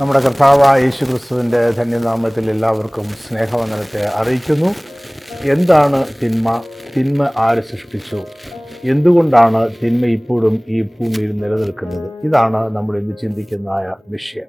നമ്മുടെ കർത്താവ് യേശു ക്രിസ്തുവിന്റെ ധന്യനാമത്തിൽ എല്ലാവർക്കും സ്നേഹവന്ദനത്തെ അറിയിക്കുന്നു. എന്താണ് തിന്മ? തിന്മ ആര് സൃഷ്ടിച്ചു? എന്തുകൊണ്ടാണ് തിന്മ ഇപ്പോഴും ഈ ഭൂമിയിൽ നിലനിൽക്കുന്നത്? ഇതാണ് നമ്മൾ ഇന്ന് ചിന്തിക്കുന്നതായ വിഷയം.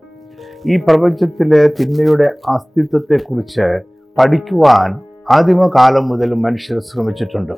ഈ പ്രപഞ്ചത്തിലെ തിന്മയുടെ അസ്തിത്വത്തെക്കുറിച്ച് പഠിക്കുവാൻ ആദിമകാലം മുതൽ മനുഷ്യർ ശ്രമിച്ചിട്ടുണ്ട്.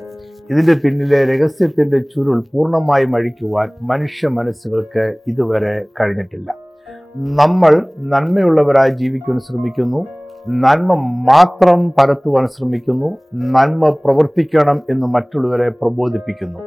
ഇതിന്റെ പിന്നിലെ രഹസ്യത്തിന്റെ ചുരുൾ പൂർണമായും അഴിക്കുവാൻ മനുഷ്യ മനസ്സുകൾക്ക് ഇതുവരെ കഴിഞ്ഞിട്ടില്ല. നമ്മൾ നന്മയുള്ളവരായി ജീവിക്കുവാൻ ശ്രമിക്കുന്നു. നന്മ മാത്രം പരത്തുവാൻ ശ്രമിക്കുന്നു. നന്മ പ്രവർത്തിക്കണം എന്ന് മറ്റുള്ളവരെ പ്രബോധിപ്പിക്കുന്നു.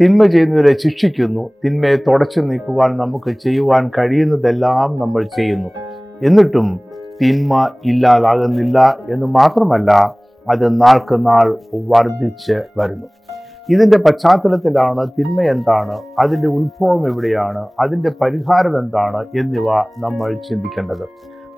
തിന്മ ചെയ്യുന്നവരെ ശിക്ഷിക്കുന്നു. തിന്മയെ തുടച്ചു നീക്കുവാൻ നമുക്ക് ചെയ്യുവാൻ കഴിയുന്നതെല്ലാം നമ്മൾ ചെയ്യുന്നു. എന്നിട്ടും തിന്മ ഇല്ലാതാകുന്നില്ല എന്ന് മാത്രമല്ല അത് നാൾക്ക് നാൾ വർദ്ധിച്ച് വരുന്നു. ഇതിന്റെ പശ്ചാത്തലത്തിലാണ് തിന്മ എന്താണ് അതിന്റെ ഉത്ഭവം എവിടെയാണ് അതിന്റെ പരിഹാരം എന്താണ് എന്നിവ നമ്മൾ ചിന്തിക്കേണ്ടത്.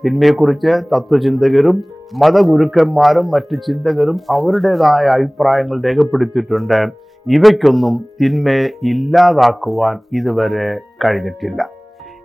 തിന്മയെക്കുറിച്ച് തത്വചിന്തകരും മതഗുരുക്കന്മാരും മറ്റ് ചിന്തകരും അവരുടേതായ അഭിപ്രായങ്ങൾ രേഖപ്പെടുത്തിയിട്ടുണ്ട്. ഇവയ്ക്കൊന്നും തിന്മയെ ഇല്ലാതാക്കുവാൻ ഇതുവരെ കഴിഞ്ഞിട്ടില്ല.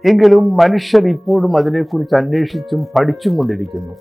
എങ്കിലും മനുഷ്യർ ഇപ്പോഴും അതിനെക്കുറിച്ച് അന്വേഷിച്ചും പഠിച്ചും കൊണ്ടിരിക്കുന്നു.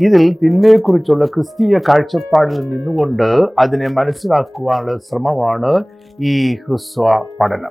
ഇതിൽ തിന്മയെക്കുറിച്ചുള്ള ക്രിസ്തീയ കാഴ്ചപ്പാടിൽ നിന്നുകൊണ്ട് അതിനെ മനസ്സിലാക്കുവാനുള്ള ശ്രമമാണ് ഈ ഹ്രസ്വ പഠനം.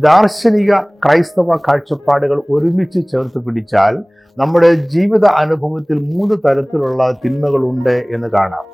ദാർശനിക ക്രൈസ്തവ കാഴ്ചപ്പാടുകൾ ഒരുമിച്ച് ചേർത്ത് പിടിച്ചാൽ നമ്മുടെ ജീവിത അനുഭവത്തിൽ മൂന്ന് തരത്തിലുള്ള തിന്മകളുണ്ട് എന്ന് കാണാം.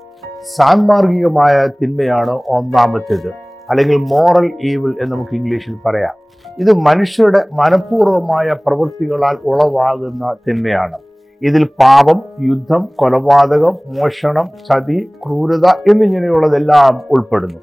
സാൻമാർഗികമായ തിന്മയാണ് ഒന്നാമത്തേത്. അല്ലെങ്കിൽ മോറൽ ഈവിൾ എന്ന് നമുക്ക് ഇംഗ്ലീഷിൽ പറയാം. ഇത് മനുഷ്യരുടെ മനഃപൂർവമായ പ്രവൃത്തികളാൽ ഉളവാകുന്ന തിന്മയാണ്. ഇതിൽ പാപം യുദ്ധം കൊലപാതകം മോഷണം ചതി ക്രൂരത എന്നിങ്ങനെയുള്ളതെല്ലാം ഉൾപ്പെടുന്നു.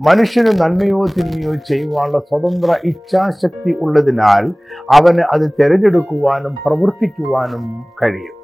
മനുഷ്യന് നന്മയോ തിന്മയോ ചെയ്യുവാനുള്ള സ്വതന്ത്ര ഇച്ഛാശക്തി ഉള്ളതിനാൽ അവന് അത് തിരഞ്ഞെടുക്കുവാനും പ്രവർത്തിക്കുവാനും കഴിയും.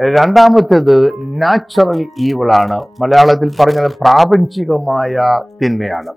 രണ്ടാമത്തേത് നാച്ചുറൽ ഈവിളാണ് മലയാളത്തിൽ പറഞ്ഞാൽ പ്രാപഞ്ചികമായ തിന്മയാണ്.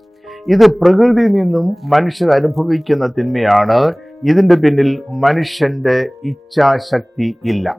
ഇത് പ്രകൃതിയിൽ നിന്നും മനുഷ്യർ അനുഭവിക്കുന്ന തിന്മയാണ്. ഇതിന്റെ പിന്നിൽ മനുഷ്യന്റെ ഇച്ഛാശക്തി ഇല്ല.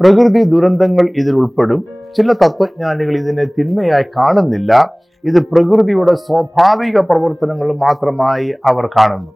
പ്രകൃതി ദുരന്തങ്ങൾ ഇതിൽ ഉൾപ്പെടും. ചില തത്വജ്ഞാനികൾ ഇതിനെ തിന്മയായി കാണുന്നില്ല. ഇത് പ്രകൃതിയുടെ സ്വാഭാവിക പ്രവർത്തനങ്ങൾ മാത്രമായി അവർ കാണുന്നു.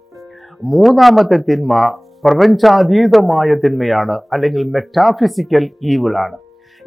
മൂന്നാമത്തെ തിന്മ പ്രപഞ്ചാതീതമായ തിന്മയാണ് അല്ലെങ്കിൽ മെറ്റാഫിസിക്കൽ ഈവിളാണ്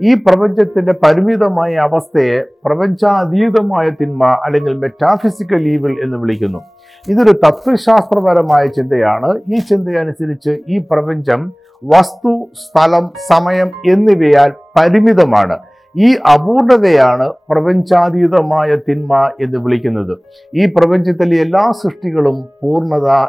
ഈ പ്രപഞ്ചത്തിന്റെ പരിമിതമായ അവസ്ഥയെ പ്രപഞ്ചാതീതമായ തിന്മ അല്ലെങ്കിൽ മെറ്റാഫിസിക്കൽ ഈവിൽ എന്ന് വിളിക്കുന്നു. ഇതൊരു തത്വശാസ്ത്രപരമായ ചിന്തയാണ്. ഈ ചിന്തയനുസരിച്ച് ഈ പ്രപഞ്ചം വസ്തു സ്ഥലം സമയം എന്നിവയാൽ പരിമിതമാണ്. ഈ അപൂർണതയാണ് പ്രപഞ്ചാതീതമായ തിന്മ എന്ന് വിളിക്കുന്നത്. ഈ പ്രപഞ്ചത്തിലെ എല്ലാ സൃഷ്ടികളും പൂർണത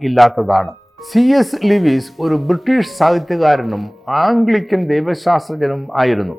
ഇല്ലാത്തതാണ്. സി എസ് ലിവീസ് ഒരു ബ്രിട്ടീഷ് സാഹിത്യകാരനും ആംഗ്ലിക്കൻ ദൈവശാസ്ത്രജ്ഞനും ആയിരുന്നു.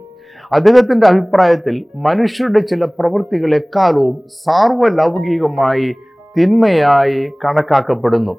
അദ്ദേഹത്തിന്റെ അഭിപ്രായത്തിൽ മനുഷ്യരുടെ ചില പ്രവൃത്തികൾ എക്കാലവും സാർവലൗകികമായി തിന്മയായി കണക്കാക്കപ്പെടുന്നു.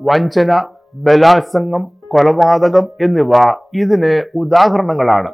വഞ്ചന ബലാത്സംഗം കൊലപാതകം എന്നിവ ഇതിന് ഉദാഹരണങ്ങളാണ്.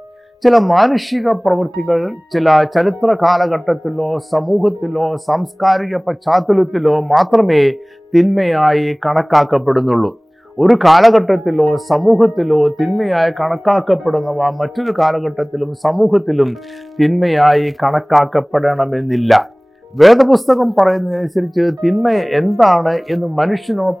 ചില മാനുഷിക പ്രവൃത്തികൾ ചില ചരിത്ര കാലഘട്ടത്തിലോ സമൂഹത്തിലോ സാംസ്കാരിക പശ്ചാത്തലത്തിലോ മാത്രമേ തിന്മയായി കണക്കാക്കപ്പെടുന്നുള്ളൂ. ഒരു കാലഘട്ടത്തിലോ സമൂഹത്തിലോ തിന്മയായി കണക്കാക്കപ്പെടുന്നവ മറ്റൊരു കാലഘട്ടത്തിലും സമൂഹത്തിലും തിന്മയായി കണക്കാക്കപ്പെടണമെന്നില്ല. വേദപുസ്തകം പറയുന്നതനുസരിച്ച് തിന്മ എന്താണ് എന്ന് മനുഷ്യനോ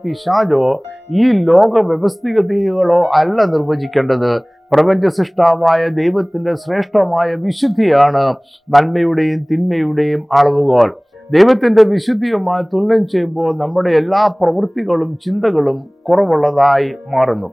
പിശാചോ ഈ ലോക വ്യവസ്ഥിതികളോ അല്ല നിർവചിക്കേണ്ടത്. പ്രപഞ്ച സൃഷ്ടാവായ ദൈവത്തിന്റെ ശ്രേഷ്ഠമായ വിശുദ്ധിയാണ് നന്മയുടെയും തിന്മയുടെയും അളവുകോൽ. ദൈവത്തിന്റെ വിശുദ്ധിയുമായി തുല്യം ചെയ്യുമ്പോൾ നമ്മുടെ എല്ലാ പ്രവൃത്തികളും ചിന്തകളും കുറവുള്ളതായി മാറുന്നു.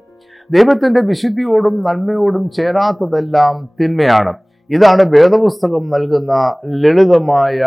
ദൈവത്തിന്റെ വിശുദ്ധിയോടും നന്മയോടും ചേരാത്തതെല്ലാം തിന്മയാണ്. ഇതാണ് വേദപുസ്തകം നൽകുന്ന ലളിതമായ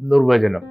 നിർവചനം.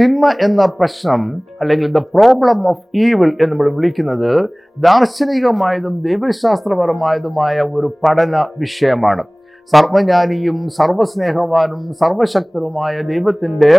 തിന്മ എന്ന പ്രശ്നം അല്ലെങ്കിൽ ദ പ്രോബ്ലം ഓഫ് ഈവിൽ എന്ന് നമ്മൾ വിളിക്കുന്നത് ദാർശനികമായതും ദൈവശാസ്ത്രപരമായതുമായ ഒരു പഠന വിഷയമാണ്. സർവജ്ഞാനിയും സർവസ്നേഹവാനും സർവശക്തനുമായ ദൈവത്തിന്റെ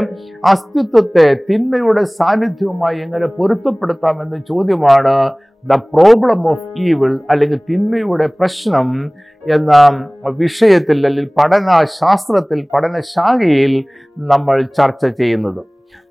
അസ്തിത്വത്തെ തിന്മയുടെ സാന്നിധ്യവുമായി എങ്ങനെ പൊരുത്തപ്പെടുത്താമെന്ന ചോദ്യമാണ് ദ പ്രോബ്ലം ഓഫ് ഈവിൾ അല്ലെങ്കിൽ തിന്മയുടെ പ്രശ്നം എന്ന വിഷയത്തിൽ അല്ലെങ്കിൽ പഠനശാസ്ത്രത്തിൽ പഠനശാഖയിൽ നമ്മൾ ചർച്ച ചെയ്യുന്നത്.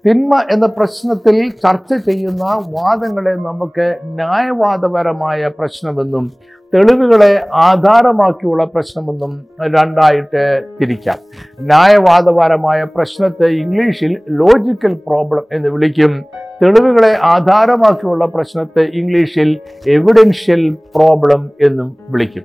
തിന്മ എന്ന പ്രശ്നത്തിൽ ചർച്ച ചെയ്യുന്ന വാദങ്ങളെ നമുക്ക് ന്യായവാദപരമായ പ്രശ്നമെന്നും തെളിവുകളെ ആധാരമാക്കിയുള്ള പ്രശ്നമെന്നും രണ്ടായിട്ട് തിരിക്കാം. ന്യായവാദപരമായ പ്രശ്നത്തെ ഇംഗ്ലീഷിൽ ലോജിക്കൽ പ്രോബ്ലം എന്ന് വിളിക്കും. തെളിവുകളെ ആധാരമാക്കിയുള്ള പ്രശ്നത്തെ ഇംഗ്ലീഷിൽ എവിഡൻഷ്യൽ പ്രോബ്ലം എന്നും വിളിക്കും.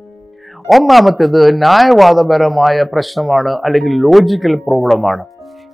ഒന്നാമത്തേത് ന്യായവാദപരമായ പ്രശ്നമാണ് അല്ലെങ്കിൽ ലോജിക്കൽ പ്രോബ്ലമാണ്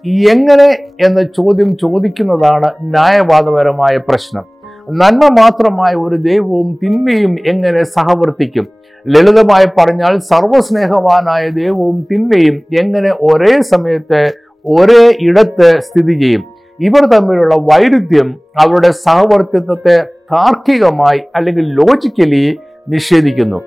എങ്ങനെ എന്ന ചോദ്യം ചോദിക്കുന്നതാണ് ന്യായവാദപരമായ പ്രശ്നം. നന്മ മാത്രമായ ഒരു ദൈവവും തിന്മയും എങ്ങനെ സഹവർത്തിക്കും? ലളിതമായി പറഞ്ഞാൽ സർവസ്നേഹവാനായ ദൈവവും തിന്മയും എങ്ങനെ ഒരേ സമയത്ത് ഒരേ ഇടത്ത് സ്ഥിതി ചെയ്യും? ഇവർ തമ്മിലുള്ള വൈരുദ്ധ്യം അവരുടെ സഹവർത്തിത്വത്തെ താർക്കികമായി അല്ലെങ്കിൽ ലോജിക്കലി നിഷേധിക്കുന്നു.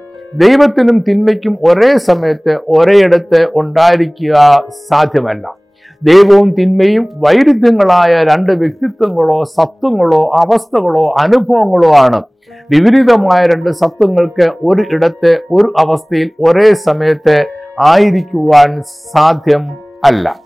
ദൈവത്തിനും തിന്മയ്ക്കും ഒരേ സമയത്ത് ഒരേയിടത്ത് ഉണ്ടായിരിക്കുക സാധ്യമല്ല. ദൈവവും തിന്മയും വൈരുദ്ധ്യങ്ങളായ രണ്ട് വ്യക്തിത്വങ്ങളോ സത്വങ്ങളോ അവസ്ഥകളോ അനുഭവങ്ങളോ ആണ്. വിപരീതമായ രണ്ട് സത്വങ്ങൾക്ക് ഒരു ഇടത്തെ ഒരു അവസ്ഥയിൽ ഒരേ സമയത്ത് ആയിരിക്കുവാൻ സാധ്യം അല്ല.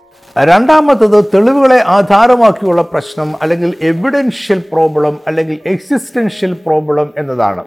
രണ്ടാമത്തത് തെളിവുകളെ ആധാരമാക്കിയുള്ള പ്രശ്നം അല്ലെങ്കിൽ എവിഡൻഷ്യൽ പ്രോബ്ലം അല്ലെങ്കിൽ എക്സിസ്റ്റൻഷ്യൽ പ്രോബ്ലം എന്നതാണ്.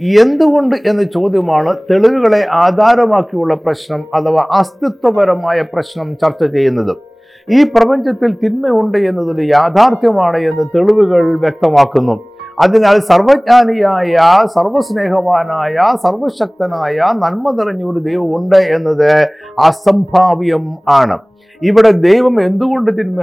എന്തുകൊണ്ട് എന്ന ചോദ്യമാണ് തെളിവുകളെ ആധാരമാക്കിയുള്ള പ്രശ്നം അഥവാ അസ്തിത്വപരമായ പ്രശ്നം ചർച്ച ചെയ്യുന്നത്. ഈ പ്രപഞ്ചത്തിൽ തിന്മയുണ്ട് എന്നതൊരു യാഥാർത്ഥ്യമാണ് എന്ന് തെളിവുകൾ വ്യക്തമാക്കുന്നു. അതിനാൽ സർവജ്ഞാനിയായ സർവസ്നേഹവാനായ സർവശക്തനായ നന്മ നിറഞ്ഞൊരു ദൈവം ഉണ്ട് എന്നത് അസംഭാവ്യം ആണ്. ഇവിടെ ദൈവം എന്തുകൊണ്ട് തിന്മ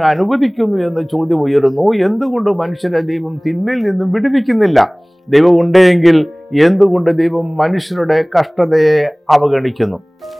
അനുവദിക്കുന്നു എന്ന ചോദ്യം ഉയരുന്നു. എന്തുകൊണ്ട് മനുഷ്യരെ ദൈവം തിന്മയിൽ നിന്നും വിടുവിക്കുന്നില്ല? ദൈവം ഉണ്ടെങ്കിൽ എന്തുകൊണ്ട് ദൈവം മനുഷ്യരുടെ കഷ്ടതയെ അവഗണിക്കുന്നു?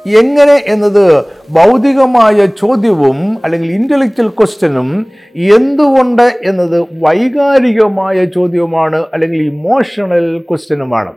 എങ്ങനെ എന്നത് ഭൗതികമായ ചോദ്യവും അല്ലെങ്കിൽ ഇന്റലക്ച്വൽ ക്വസ്റ്റ്യനും എന്തുകൊണ്ട് എന്നത് വൈകാരികമായ ചോദ്യവുമാണ് അല്ലെങ്കിൽ ഇമോഷണൽ ക്വസ്റ്റ്യനുമാണ്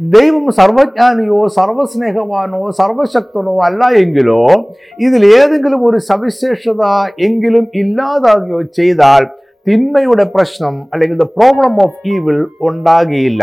ദൈവം സർവജ്ഞാനിയോ സർവസ്നേഹവാനോ സർവശക്തനോ അല്ല എങ്കിലോ ഇതിൽ ഏതെങ്കിലും ഒരു സവിശേഷത എങ്കിലും ഇല്ലാതാകുകയോ ചെയ്താൽ തിന്മയുടെ പ്രശ്നം അല്ലെങ്കിൽ ദ പ്രോബ്ലം ഓഫ് ഈവിൽ ഉണ്ടാകുകയില്ല.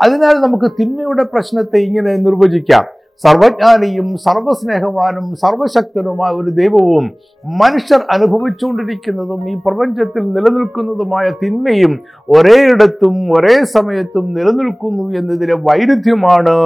അതിനാൽ നമുക്ക് തിന്മയുടെ പ്രശ്നത്തെ ഇങ്ങനെ നിർവചിക്കാം. സർവജ്ഞാനിയും സർവസ്നേഹവാനും സർവശക്തനുമായ ഒരു ദൈവവും മനുഷ്യർ അനുഭവിച്ചുകൊണ്ടിരിക്കുന്നതും ഈ പ്രപഞ്ചത്തിൽ നിലനിൽക്കുന്നതുമായ തിന്മയും ഒരേയിടത്തും ഒരേ സമയത്തും നിലനിൽക്കുന്നു എന്നതിലെ വൈരുദ്ധ്യമാണ്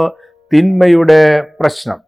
തിന്മയുടെ പ്രശ്നം.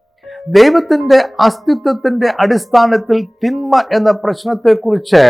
ദൈവത്തിന്റെ അസ്തിത്വത്തിന്റെ അടിസ്ഥാനത്തിൽ തിന്മ എന്ന പ്രശ്നത്തെക്കുറിച്ച്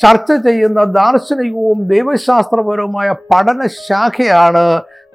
ചർച്ച ചെയ്യുന്ന ദാർശനികവും ദൈവശാസ്ത്രപരവുമായ പഠനശാഖയാണ്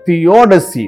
തിയോഡസി.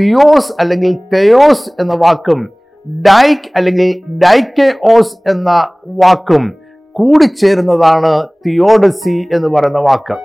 തിയോസ് അല്ലെങ്കിൽ തെയോസ് എന്ന വാക്കും ഡൈക്ക് അല്ലെങ്കിൽ ഡൈക്കെഓസ് എന്ന വാക്കും കൂടിച്ചേരുന്നതാണ് തിയോഡസി എന്ന് പറയുന്ന വാക്ക്.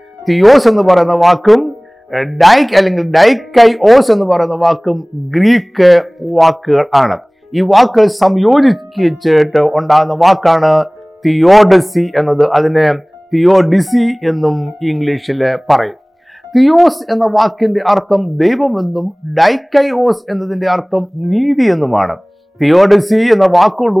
തിയോസ് എന്ന് പറയുന്ന വാക്കും ഡൈക്ക് അല്ലെങ്കിൽ ഡൈക്കൈ ഓസ് എന്ന് പറയുന്ന വാക്കും ഗ്രീക്ക് വാക്കുകൾ ആണ്. ഈ വാക്കുകൾ സംയോജിച്ചിട്ട് ഉണ്ടാകുന്ന വാക്കാണ് തിയോഡസി എന്നത്. അതിനെ തിയോഡിസി എന്നും ഇംഗ്ലീഷിൽ പറയും. തിയോസ് എന്ന വാക്കിന്റെ അർത്ഥം ദൈവമെന്നും ഡൈക്കൈഓസ് എന്നതിന്റെ അർത്ഥം നീതി എന്നുമാണ് തിയോഡസി എന്ന വാക്കുകൊണ്ട്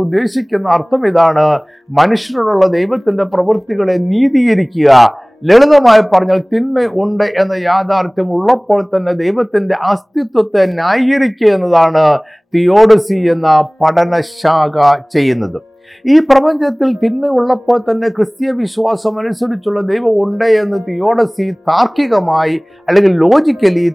ഉദ്ദേശിക്കുന്ന അർത്ഥം ഇതാണ് മനുഷ്യരോടുള്ള ദൈവത്തിന്റെ പ്രവൃത്തികളെ നീതീകരിക്കുക. ലളിതമായി പറഞ്ഞാൽ തിന്മ ഉണ്ട് എന്ന യാഥാർത്ഥ്യം ഉള്ളപ്പോൾ തന്നെ ദൈവത്തിന്റെ അസ്തിത്വത്തെ ന്യായീകരിക്കുക എന്നതാണ് തിയോഡസി എന്ന പഠനശാഖ ചെയ്യുന്നത്. ഈ പ്രപഞ്ചത്തിൽ തിന്മയുള്ളപ്പോൾ തന്നെ ക്രിസ്തീയ വിശ്വാസം അനുസരിച്ചുള്ള ദൈവം ഉണ്ട് എന്ന് തിയോഡസി താർക്കികമായി അല്ലെങ്കിൽ ലോജിക്കലി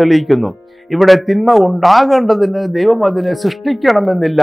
തെളിയിക്കുന്നു. ഇവിടെ തിന്മ ഉണ്ടാകേണ്ടതിന് ദൈവം അതിനെ സൃഷ്ടിക്കണമെന്നില്ല.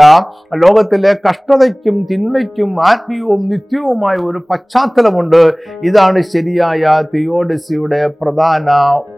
ലോകത്തിലെ കഷ്ടതയ്ക്കും തിന്മയ്ക്കും ആത്മീയവും നിത്യവുമായ ഒരു പശ്ചാത്തലമുണ്ട്. ഇതാണ് ശരിയായ തിയോഡസിയുടെ പ്രധാന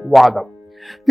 വാദം.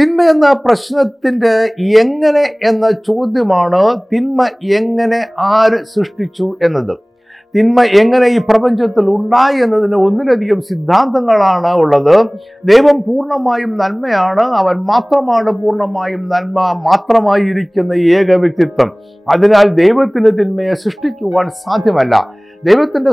തിന്മ എന്ന പ്രശ്നത്തിന്റെ എങ്ങനെ എന്ന ചോദ്യമാണ് തിന്മ എങ്ങനെ ആര് സൃഷ്ടിച്ചു എന്നത്? തിന്മ എങ്ങനെ ഈ പ്രപഞ്ചത്തിൽ ഉണ്ടായി എന്നതിന് ഒന്നിലധികം സിദ്ധാന്തങ്ങളാണ് ഉള്ളത്. ദൈവം പൂർണമായും നന്മയാണ്. അവൻ മാത്രമാണ് പൂർണമായും നന്മ മാത്രമായിരിക്കുന്ന ഏക വ്യക്തിത്വം. അതിനാൽ ദൈവത്തിന് തിന്മയെ സൃഷ്ടിക്കുവാൻ സാധ്യമല്ല. ദൈവത്തിന്റെ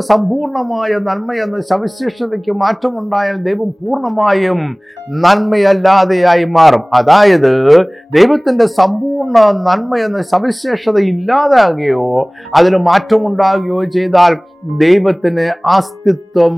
സമ്പൂർണമായ നന്മ എന്ന സവിശേഷതയ്ക്ക് മാറ്റമുണ്ടായാൽ ദൈവം പൂർണമായും നന്മയല്ലാതെയായി മാറും. അതായത് ദൈവത്തിന്റെ സമ്പൂർണ നന്മ എന്ന സവിശേഷത ഇല്ലാതാകുകയോ അതിന് മാറ്റമുണ്ടാകുകയോ ചെയ്താൽ ദൈവത്തിന് അസ്തിത്വം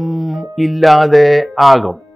ഇല്ലാതെ ആകും.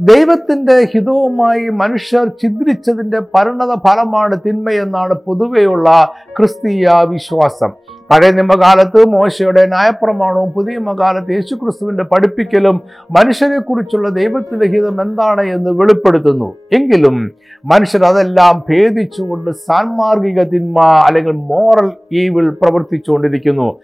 ദൈവത്തിന്റെ ഹിതവുമായി മനുഷ്യർ ചിദ്രിച്ചതിന്റെ പരിണത ഫലമാണ് തിന്മയെന്നാണ് പൊതുവെയുള്ള ക്രിസ്തീയ വിശ്വാസം. പഴയ നിയമകാലത്ത് മോശയുടെ ന്യായപ്രമാണവും പുതിയ നിയമകാലത്ത് യേശുക്രിസ്തുവിന്റെ പഠിപ്പിക്കലും മനുഷ്യരെ കുറിച്ചുള്ള ദൈവത്തിന്റെ ഹിതം എന്താണ് എന്ന് വെളിപ്പെടുത്തുന്നു. എങ്കിലും മനുഷ്യർ അതെല്ലാം ഭേദിച്ചുകൊണ്ട് സാൻമാർഗിക തിന്മ അല്ലെങ്കിൽ മോറൽ ഈവിൽ പ്രവർത്തിച്ചുകൊണ്ടിരിക്കുന്നു.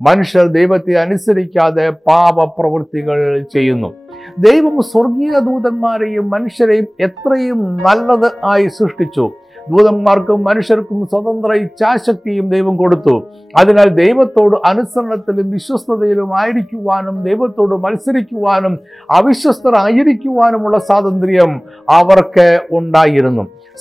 മനുഷ്യർ ദൈവത്തെ അനുസരിക്കാതെ പാപ പ്രവൃത്തികൾ ചെയ്യുന്നു. ദൈവം സ്വർഗീയ ദൂതന്മാരെയും മനുഷ്യരെയും എത്രയും നല്ലത് ആയി സൃഷ്ടിച്ചു. ദൂതന്മാർക്കും മനുഷ്യർക്കും സ്വതന്ത്ര ഇച്ഛാശക്തിയും ദൈവം കൊടുത്തു. അതിനാൽ ദൈവത്തോട് അനുസരണത്തിലും വിശ്വസ്തതയിലും ആയിരിക്കുവാനും ദൈവത്തോട് മത്സരിക്കുവാനും അവിശ്വസ്തരായിരിക്കുവാനുമുള്ള സ്വാതന്ത്ര്യം അവർക്ക് ഉണ്ടായിരുന്നു.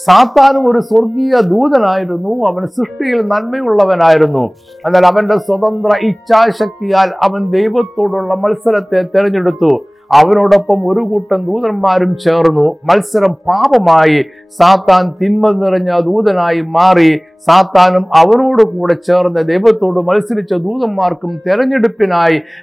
സാത്താനും ഒരു സ്വർഗീയ ദൂതനായിരുന്നു. അവൻ സൃഷ്ടിയിൽ നന്മയുള്ളവനായിരുന്നു. എന്നാൽ അവന്റെ സ്വതന്ത്ര ഇച്ഛാശക്തിയാൽ അവൻ ദൈവത്തോടുള്ള മത്സരത്തെ തെരഞ്ഞെടുത്തു. അവനോടൊപ്പം ഒരു കൂട്ടം ദൂതന്മാരും ചേർന്നു. മത്സരം പാപമായി. സാത്താൻ തിന്മ നിറഞ്ഞ ദൂതനായി മാറി. സാത്താനും അവനോട് കൂടെ ചേർന്ന് ദൈവത്തോട് മത്സരിച്ച ദൂതന്മാർക്കും തെരഞ്ഞെടുപ്പിനായി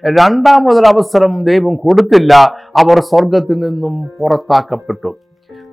രണ്ടാമതൊരവസരം ദൈവം കൊടുത്തില്ല. അവർ സ്വർഗത്തിൽ നിന്നും പുറത്താക്കപ്പെട്ടു.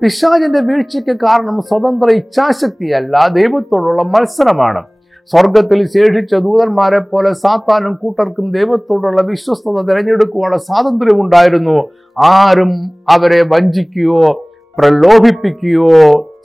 പിശാചിന്റെ വീഴ്ചയ്ക്ക് കാരണം സ്വതന്ത്ര ഇച്ഛാശക്തിയല്ല ദൈവത്തോടുള്ള മത്സരമാണ്. സ്വർഗത്തിൽ ശേഷിച്ച ദൂതന്മാരെ പോലെ സാത്താനും കൂട്ടർക്കും ദൈവത്തോടുള്ള വിശ്വസ്തത തിരഞ്ഞെടുക്കുവാനുള്ള സ്വാതന്ത്ര്യം ഉണ്ടായിരുന്നു. ആരും അവരെ വഞ്ചിക്കുകയോ പ്രലോഭിപ്പിക്കുകയോ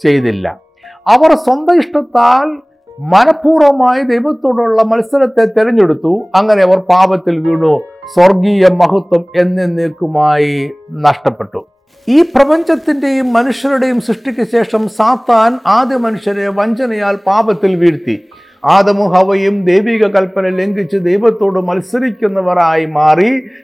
ചെയ്തില്ല. അവർ സ്വന്തം ഇഷ്ടത്താൽ മനഃപൂർവമായി ദൈവത്തോടുള്ള മത്സരത്തെ തിരഞ്ഞെടുത്തു. അങ്ങനെ അവർ പാപത്തിൽ വീണു. സ്വർഗീയ മഹത്വം എന്നേക്കുമായി നഷ്ടപ്പെട്ടു. ഈ പ്രപഞ്ചത്തിന്റെയും മനുഷ്യരുടെയും സൃഷ്ടിക്ക് ശേഷം സാത്താൻ ആദ്യ മനുഷ്യരെ വഞ്ചനയാൽ പാപത്തിൽ വീഴ്ത്തി. ആദമും ഹവയും ദൈവിക കൽപ്പന ലംഘിച്ച് ദൈവത്തോട് മത്സരിക്കുന്നവരായി മാറി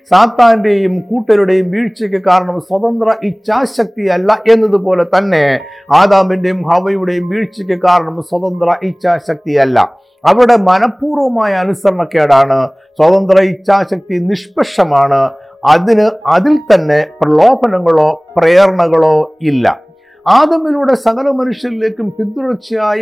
സാത്താന്റെയും കൂട്ടരുടെയും വീഴ്ചയ്ക്ക് കാരണം സ്വതന്ത്ര ഇച്ഛാശക്തിയല്ല എന്നതുപോലെ തന്നെ ആദാമിന്റെയും ഹവയുടെയും വീഴ്ചയ്ക്ക് കാരണം സ്വതന്ത്ര ഇച്ഛാശക്തിയല്ല. അവരുടെ മനഃപൂർവമായ അനുസരണക്കേടാണ്. സ്വതന്ത്ര ഇച്ഛാശക്തി നിഷ്പക്ഷമാണ്. അതിന് അതിൽ തന്നെ പ്രലോഭനങ്ങളോ പ്രേരണകളോ ഇല്ല. ആദമിലൂടെ സകല മനുഷ്യരിലേക്കും പിന്തുടർച്ചയായി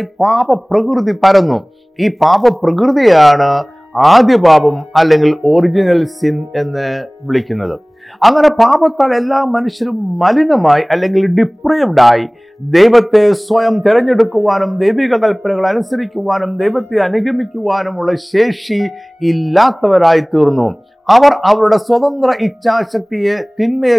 പാപപ്രകൃതി പരന്നു. ഈ പാപപ്രകൃതിയാണ് ആദ്യ പാപം അല്ലെങ്കിൽ ഒറിജിനൽ സിൻ എന്ന് വിളിക്കുന്നത്. അങ്ങനെ പാപത്താൽ എല്ലാ മനുഷ്യരും മലിനമായി അല്ലെങ്കിൽ ഡിപ്രൈവ്ഡ് ആയി. ദൈവത്തെ സ്വയം തിരഞ്ഞെടുക്കുവാനും ദൈവിക കൽപ്പനകൾ അനുസരിക്കുവാനും ദൈവത്തെ അനുഗമിക്കുവാനുമുള്ള ശേഷി ഇല്ലാത്തവരായി തീർന്നു. അവർ അവരുടെ സ്വതന്ത്ര ഇച്ഛാശക്തിയെ തിന്മയെ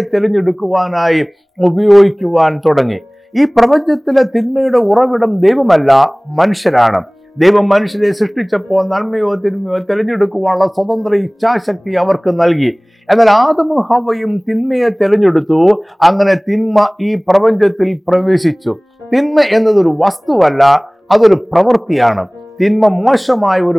തിരഞ്ഞെടുക്കുവാനായി ഉപയോഗിക്കുവാൻ തുടങ്ങി. ഈ പ്രപഞ്ചത്തിലെ തിന്മയുടെ ഉറവിടം ദൈവമല്ല മനുഷ്യരാണ്. ദൈവം മനുഷ്യരെ സൃഷ്ടിച്ചപ്പോൾ നന്മയോ തിന്മയോ തിരഞ്ഞെടുക്കുവാനുള്ള സ്വതന്ത്ര ഇച്ഛാശക്തി അവർക്ക് നൽകി. എന്നാൽ ആദമും ഹവയും തിന്മയെ തിരഞ്ഞെടുത്തു അങ്ങനെ തിന്മ ഈ പ്രപഞ്ചത്തിൽ പ്രവേശിച്ചു. തിന്മ എന്നതൊരു വസ്തുവല്ല അതൊരു പ്രവൃത്തിയാണ്. തിന്മ മോശമായ ഒരു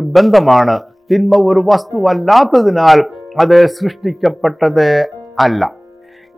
ബന്ധമാണ്. തിന്മ ഒരു വസ്തുവല്ലാത്തതിനാൽ അത് സൃഷ്ടിക്കപ്പെട്ടത് അല്ല.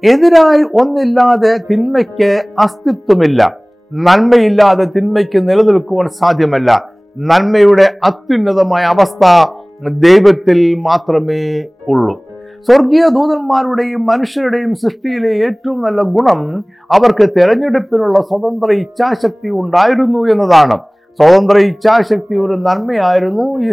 എതിരായി ഒന്നില്ലാതെ തിന്മയ്ക്ക് അസ്തിത്വമില്ല. നന്മയില്ലാതെ തിന്മയ്ക്ക് നിലനിൽക്കുവാൻ സാധ്യമല്ല. നന്മയുടെ അത്യുന്നതമായ അവസ്ഥ ദൈവത്തിൽ മാത്രമേ ഉള്ളൂ. സ്വർഗീയ ദൂതന്മാരുടെയും മനുഷ്യരുടെയും സൃഷ്ടിയിലെ ഏറ്റവും നല്ല ഗുണം അവർക്ക് തിരഞ്ഞെടുപ്പിനുള്ള സ്വതന്ത്ര ഇച്ഛാശക്തി ഉണ്ടായിരുന്നു എന്നതാണ്. സ്വതന്ത്ര ഇച്ഛാശക്തി ഒരു നന്മയായിരുന്നു. ഈ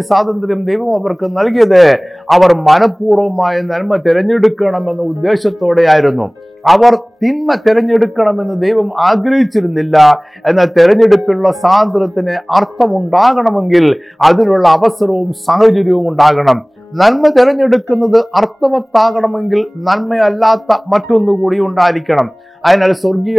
സ്വാതന്ത്ര്യം ദൈവം അവർക്ക് നൽകിയത്. അവർ മനഃപൂർവമായ നന്മ തിരഞ്ഞെടുക്കണമെന്ന ഉദ്ദേശത്തോടെയായിരുന്നു. അവർ തിന്മ തിരഞ്ഞെടുക്കണമെന്ന് ദൈവം ആഗ്രഹിച്ചിരുന്നില്ല. എന്ന തിരഞ്ഞെടുപ്പിലുള്ള സ്വാതന്ത്ര്യത്തിന് അർത്ഥമുണ്ടാകണമെങ്കിൽ അതിനുള്ള അവസരവും സാഹചര്യവും ഉണ്ടാകണം. നന്മ തിരഞ്ഞെടുക്കുന്നത് അർത്ഥവത്താകണമെങ്കിൽ നന്മയല്ലാത്ത മറ്റൊന്നുകൂടി ഉണ്ടായിരിക്കണം. അതിനാൽ സ്വർഗീയ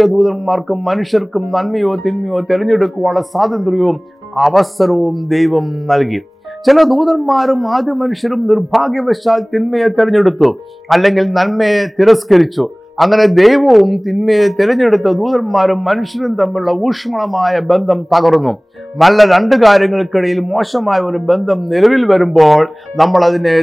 ദൂതന്മാർക്കും മനുഷ്യർക്കും നന്മയോ തിന്മയോ തിരഞ്ഞെടുക്കുവാനുള്ള സ്വാതന്ത്ര്യവും അവസരവും ദൈവം നൽകി. ചില ദൂതന്മാരും ആദ്യ മനുഷ്യരും നിർഭാഗ്യവശാൽ തിന്മയെ തിരഞ്ഞെടുത്തു. അല്ലെങ്കിൽ നന്മയെ തിരസ്കരിച്ചു. അങ്ങനെ ദൈവവും തിന്മയെ തിരഞ്ഞെടുത്ത ദൂതന്മാരും മനുഷ്യരും തമ്മിലുള്ള ഊഷ്മളമായ ബന്ധം തകർന്നു. നല്ല രണ്ട് കാര്യങ്ങൾക്കിടയിൽ മോശമായ ഒരു ബന്ധം നിലവിൽ വരുമ്പോൾ നമ്മൾ അതിനെ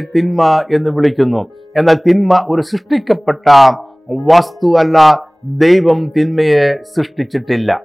തിന്മ എന്ന് വിളിക്കുന്നു. എന്നാൽ തിന്മ ഒരു സൃഷ്ടിക്കപ്പെട്ട വസ്തു അല്ല ദൈവം തിന്മയെ സൃഷ്ടിച്ചിട്ടില്ല.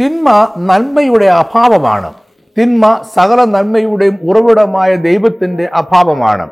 തിന്മ നന്മയുടെ അഭാവമാണ്. തിന്മ സകല നന്മയുടെയും ഉറവിടമായ ദൈവത്തിന്റെ അഭാവമാണ്.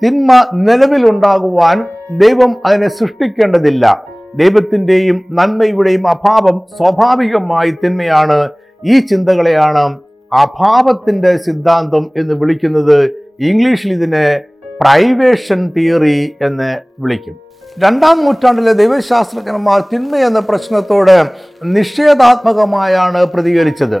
തിന്മ നിലവിലുണ്ടാകുവാൻ ദൈവം അതിനെ സൃഷ്ടിക്കേണ്ടതില്ല. ദൈവത്തിന്റെയും നന്മയുടെയും അഭാവം സ്വാഭാവികമായി തിന്മയാണ്. ഈ ചിന്തകളെയാണ് അഭാവത്തിന്റെ സിദ്ധാന്തം എന്ന് വിളിക്കുന്നത്. ഇംഗ്ലീഷിൽ ഇതിനെ പ്രൈവേഷൻ തിയറി എന്ന് വിളിക്കും. രണ്ടാം നൂറ്റാണ്ടിലെ ദൈവശാസ്ത്രജ്ഞന്മാർ തിന്മ എന്ന പ്രശ്നത്തോട് നിഷേധാത്മകമായാണ് പ്രതികരിച്ചത്.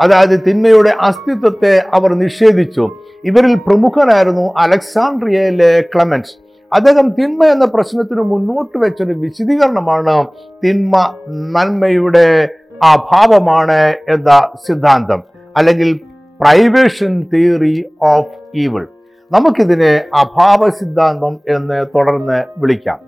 അതായത് തിന്മയുടെ അസ്തിത്വത്തെ അവർ നിഷേധിച്ചു. ഇവരിൽ പ്രമുഖനായിരുന്നു അലക്സാണ്ട്രിയയിലെ ക്ലമൻസ്. അദ്ദേഹം തിന്മ എന്ന പ്രശ്നത്തിന് മുന്നോട്ട് വെച്ചൊരു വിശദീകരണമാണ് തിന്മ നന്മയുടെ അഭാവമാണ് എന്ന സിദ്ധാന്തം. അല്ലെങ്കിൽ പ്രൈവേഷൻ തിയറി ഓഫ് ഈവിൾ. നമുക്കിതിനെ അഭാവ സിദ്ധാന്തം എന്ന് തുടർന്ന് വിളിക്കാം.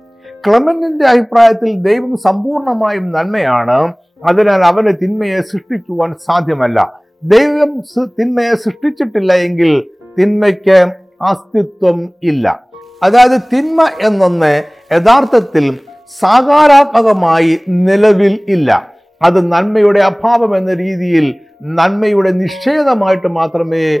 ക്ലമന്റിന്റെ അഭിപ്രായത്തിൽ ദൈവം സമ്പൂർണമായും നന്മയാണ്. അതിനാൽ അവന് തിന്മയെ സൃഷ്ടിക്കുവാൻ സാധ്യമല്ല. ദൈവം തിന്മയെ സൃഷ്ടിച്ചിട്ടില്ല എങ്കിൽ തിന്മയ്ക്ക് അസ്തിത്വം ഇല്ല. അതായത് തിന്മ എന്നൊന്ന് യഥാർത്ഥത്തിൽ സാകാരാത്മകമായി നിലവിൽ ഇല്ല. അത് നന്മയുടെ അഭാവം എന്ന രീതിയിൽ നന്മയുടെ നിഷേധമായിട്ട് മാത്രമേ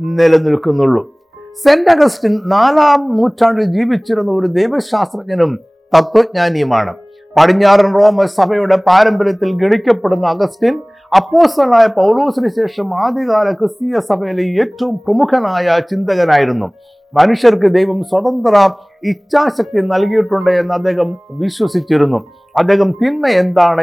നിലനിൽക്കുന്നുള്ളൂ. സെന്റ് അഗസ്റ്റിൻ നാലാം നൂറ്റാണ്ടിൽ ജീവിച്ചിരുന്ന ഒരു ദൈവശാസ്ത്രജ്ഞനും തത്വജ്ഞാനിയുമാണ്. പടിഞ്ഞാറൻ റോമ സഭയുടെ പാരമ്പര്യത്തിൽ ഗണിക്കപ്പെടുന്ന അഗസ്റ്റിൻ അപ്പോസ്റ്റലായ പൗലോസിന് ശേഷം ആദ്യകാല ക്രിസ്തീയ സഭയിലെ ഏറ്റവും പ്രമുഖനായ ചിന്തകനായിരുന്നു. മനുഷ്യർക്ക് ദൈവം സ്വതന്ത്ര ഇച്ഛാശക്തി നൽകിയിട്ടുണ്ട് എന്ന് അദ്ദേഹം വിശ്വസിച്ചിരുന്നു. അദ്ദേഹം തിന്മ എന്താണ്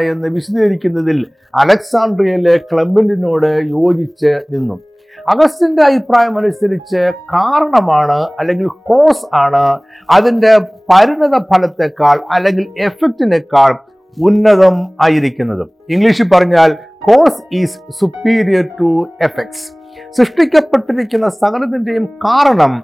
എന്ന് വിശദീകരിക്കുന്നതിൽ അലക്സാണ്ട്രിയയിലെ ക്ലബിനോട് യോജിച്ച് നിന്നു. അഗസ്റ്റിന്റെ അഭിപ്രായം അനുസരിച്ച് കാരണമാണ് അല്ലെങ്കിൽ കോസ് ആണ് അതിന്റെ പരിണത ഫലത്തെക്കാൾ അല്ലെങ്കിൽ എഫക്റ്റിനേക്കാൾ ഉന്നതം ആയിരിക്കുന്നത്. ഇംഗ്ലീഷിൽ പറഞ്ഞാൽ cause is superior to effects സൃഷ്ടിക്കപ്പെട്ടിരിക്കുന്ന സകലത്തിന്റെയും കാരണം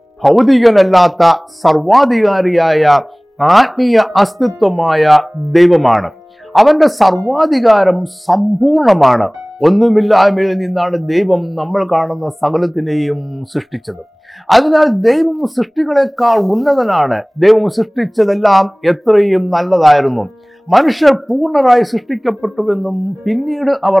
ഭൗതികനല്ലാത്ത സർവാധികാരിയായ ആത്മീയ അസ്തിത്വമായ ദൈവമാണ്. അവന്റെ സർവാധികാരം സമ്പൂർണമാണ്. ഒന്നുമില്ലായ്മയിൽ നിന്നാണ് ദൈവം നമ്മൾ കാണുന്ന സകലത്തിനെയും സൃഷ്ടിച്ചത്. അതിനാൽ ദൈവം സൃഷ്ടികളെക്കാൾ ഉന്നതനാണ്. ദൈവം സൃഷ്ടിച്ചതെല്ലാം എത്രയും നല്ലതായിരുന്നു. മനുഷ്യർ പൂർണരായി സൃഷ്ടിക്കപ്പെട്ടുവെന്നും പിന്നീട് അവർ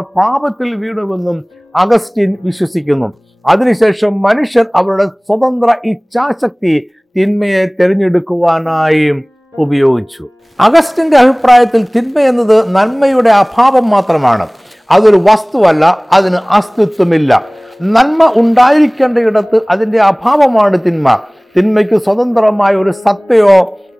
പാപത്തിൽ വീണുവെന്നും അഗസ്റ്റിൻ വിശ്വസിക്കുന്നു. അതിനുശേഷം മനുഷ്യർ അവരുടെ സ്വതന്ത്ര ഇച്ഛാശക്തി തിന്മയെ തിരഞ്ഞെടുക്കുവാനായി ഉപയോഗിച്ചു. അഗസ്റ്റിന്റെ അഭിപ്രായത്തിൽ തിന്മ എന്നത് നന്മയുടെ അഭാവം മാത്രമാണ്. അതൊരു വസ്തുവല്ല അതിന് അസ്തിത്വമില്ല. നന്മ ഉണ്ടായിരിക്കേണ്ടയിടത്ത് അതിന്റെ അഭാവമാണ് തിന്മ. തിന്മയ്ക്ക് സ്വതന്ത്രമായ ഒരു സത്തയോ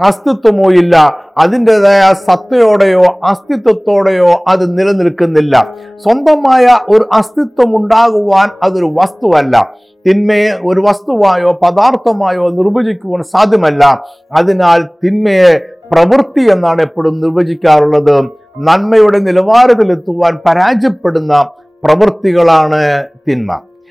അസ്തിത്വമോ ഇല്ല. അതിന്റെതായ സത്തയോടെയോ അസ്തിത്വത്തോടെയോ അത് നിലനിൽക്കുന്നില്ല. സ്വന്തമായ ഒരു അസ്തിത്വം ഉണ്ടാകുവാൻ അതൊരു വസ്തുവല്ല. തിന്മയെ ഒരു വസ്തുവായോ പദാർത്ഥമായോ നിർവചിക്കുവാൻ സാധ്യമല്ല. അതിനാൽ തിന്മയെ പ്രവൃത്തി എന്നാണ് എപ്പോഴും നിർവചിക്കാറുള്ളത്. നന്മയുടെ നിലവാരത്തിലെത്തുവാൻ പരാജയപ്പെടുന്ന പ്രവൃത്തികളാണ് തിന്മ.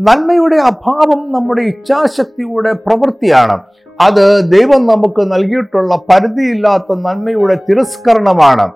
നന്മയുടെ അഭാവം നമ്മുടെ ഇച്ഛാശക്തിയുടെ പ്രവൃത്തിയാണ്. അത് ദൈവം നമുക്ക് നൽകിയിട്ടുള്ള പരിധിയില്ലാത്ത നന്മയുടെ തിരസ്കരണമാണ്.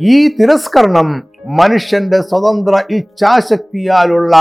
ഈ തിരസ്കരണം മനുഷ്യന്റെ സ്വതന്ത്ര ഇച്ഛാശക്തിയാലുള്ള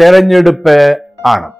തെരഞ്ഞെടുപ്പ് ആണ്.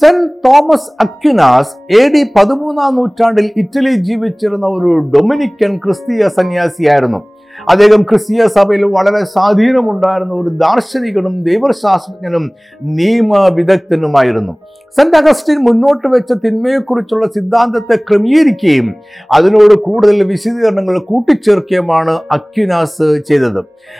Saint Thomas Aquinas A D പതിമൂന്നാം നൂറ്റാണ്ടിൽ ഇറ്റലി ജീവിച്ചിരുന്ന ഒരു ഡൊമിനിക്കൻ ക്രിസ്തീയ സന്യാസിയായിരുന്നു. അദ്ദേഹം ക്രിസ്തീയ സഭയിൽ വളരെ സ്വാധീനമുണ്ടായിരുന്ന ഒരു ദാർശനികനും ദൈവശാസ്ത്രജ്ഞനും നിയമ വിദഗ്ധനുമായിരുന്നു സെന്റ് അഗസ്റ്റിൻ മുന്നോട്ട് വെച്ച തിന്മയെക്കുറിച്ചുള്ള സിദ്ധാന്തത്തെ ക്രമീകരിക്കുകയും അതിനോട് കൂടുതൽ വിശദീകരണങ്ങൾ കൂട്ടിച്ചേർക്കുകയുമാണ് അക്യുനാസ് ചെയ്തത്.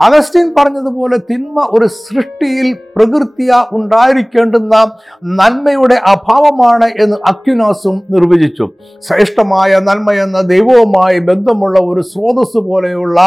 അഗസ്റ്റിൻ പറഞ്ഞതുപോലെ തിന്മ ഒരു സൃഷ്ടിയിൽ പ്രകൃതിയ ഉണ്ടായിരിക്കേണ്ടുന്ന നന്മയുടെ അഭാവമാണ് എന്ന് അക്യുനാസും നിർവചിച്ചു. ശ്രേഷ്ഠമായ നന്മ എന്ന ദൈവവുമായി ബന്ധമുള്ള ഒരു സ്രോതസ് പോലെയുള്ള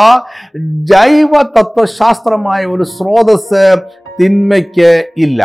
ജൈവ തത്വശാസ്ത്രമായ ഒരു സ്രോതസ് തിന്മയ്ക്ക് ഇല്ല.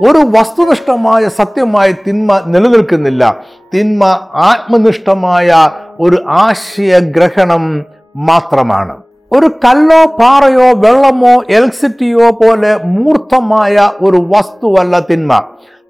ഒരു വസ്തുനിഷ്ഠമായ സത്യമായ തിന്മ നിലനിൽക്കുന്നില്ല. തിന്മ ആത്മനിഷ്ഠമായ ഒരു ആശയഗ്രഹണം മാത്രമാണ്. ഒരു കല്ലോ പാറയോ വെള്ളമോ എലക്ട്രിസിറ്റിയോ പോലെ മൂർത്തമായ ഒരു വസ്തുവല്ല തിന്മ.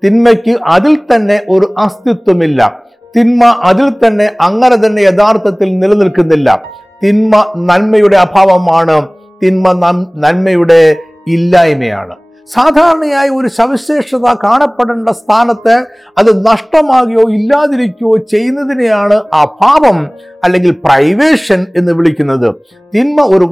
തിന്മയ്ക്ക് അതിൽ തന്നെ ഒരു അസ്തിത്വമില്ല. തിന്മ അതിൽ തന്നെ അങ്ങനെ തന്നെ യഥാർത്ഥത്തിൽ നിലനിൽക്കുന്നില്ല. തിന്മ നന്മയുടെ അഭാവമാണ് തിന്മ നന്മയുടെ ഇല്ലായ്മയാണ്. സാധാരണയായി ഒരു സവിശേഷത കാണപ്പെടേണ്ട സ്ഥാനത്ത് അത് നഷ്ടമാകുകയോ ഇല്ലാതിരിക്കുകയോ ചെയ്യുന്നതിനെയാണ് അഭാവം അല്ലെങ്കിൽ പ്രൈവേഷൻ എന്ന് വിളിക്കുന്നത്. തിന്മ ഒരു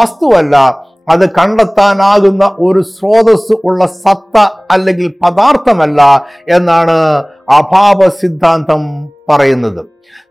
വസ്തുവല്ല അത് കണ്ടെത്താനാകുന്ന ഒരു സ്രോതസ് ഉള്ള സത്ത അല്ലെങ്കിൽ പദാർത്ഥമല്ല എന്നാണ് അഭാവ സിദ്ധാന്തം പറയുന്നത്.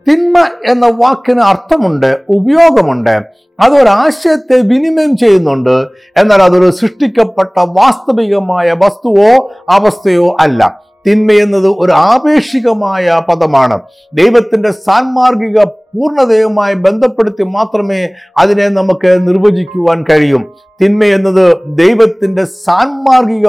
തിന്മ എന്ന വാക്കിന് അർത്ഥമുണ്ട് ഉപയോഗമുണ്ട്. അതൊരാശയത്തെ വിനിമയം ചെയ്യുന്നുണ്ട്. എന്നാൽ അതൊരു സൃഷ്ടിക്കപ്പെട്ട വാസ്തവികമായ വസ്തുവോ അവസ്ഥയോ അല്ല. തിന്മ എന്നത് ഒരു ആപേക്ഷികമായ പദമാണ്. ദൈവത്തിന്റെ സാൻമാർഗിക പൂർണതയുമായി ബന്ധപ്പെടുത്തി മാത്രമേ അതിനെ നമുക്ക് നിർവചിക്കുവാൻ കഴിയും. തിന്മ എന്നത് ദൈവത്തിന്റെ സാൻമാർഗിക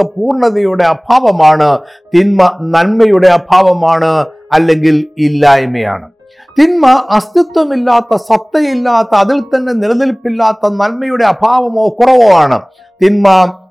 പൂർണതയുടെ അഭാവമാണ്. തിന്മ നന്മയുടെ അഭാവമാണ് അല്ലെങ്കിൽ ഇല്ലായ്മയാണ്. തിന്മ അസ്തിത്വമില്ലാത്ത സത്തയില്ലാത്ത അതിൽ തന്നെ നിലനിൽപ്പില്ലാത്ത നന്മയുടെ അഭാവമോ കുറവോ ആണ്. തിന്മ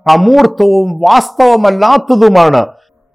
അമൂർത്തവും വാസ്തവമല്ലാത്തതുമാണ്.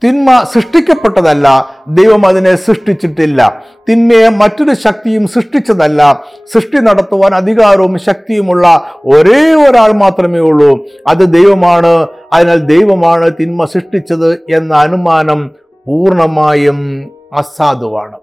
തിന്മ സൃഷ്ടിക്കപ്പെട്ടതല്ല ദൈവം അതിനെ സൃഷ്ടിച്ചിട്ടില്ല. തിന്മയെ മറ്റൊരു ശക്തിയും സൃഷ്ടിച്ചതല്ല. സൃഷ്ടി നടത്തുവാൻ അധികാരവും ശക്തിയുമുള്ള ഒരേ ഒരാൾ മാത്രമേ ഉള്ളൂ. അത് ദൈവമാണ്. അതിനാൽ ദൈവമാണ് തിന്മ സൃഷ്ടിച്ചത് എന്ന അനുമാനം പൂർണമായും അസാധുവാണ്.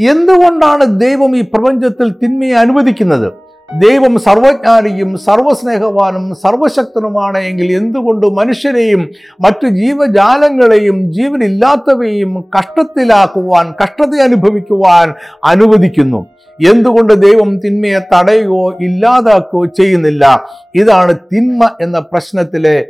എന്തുകൊണ്ടാണ് ദൈവം ഈ പ്രപഞ്ചത്തിൽ തിന്മയെ അനുവദിക്കുന്നത്? ദൈവം സർവജ്ഞാനിയും സർവസ്നേഹവാനും സർവശക്തനുമാണ് എങ്കിൽ എന്തുകൊണ്ട് മനുഷ്യരെയും മറ്റു ജീവജാലങ്ങളെയും ജീവനില്ലാത്തവയും കഷ്ടത്തിലാക്കുവാൻ കഷ്ടത അനുഭവിക്കുവാൻ അനുവദിക്കുന്നു? എന്തുകൊണ്ട് ദൈവം തിന്മയെ തടയുകയോ ഇല്ലാതാക്കുകയോ ചെയ്യുന്നില്ല? ഇതാണ് തിന്മ എന്ന പ്രശ്നത്തിലെ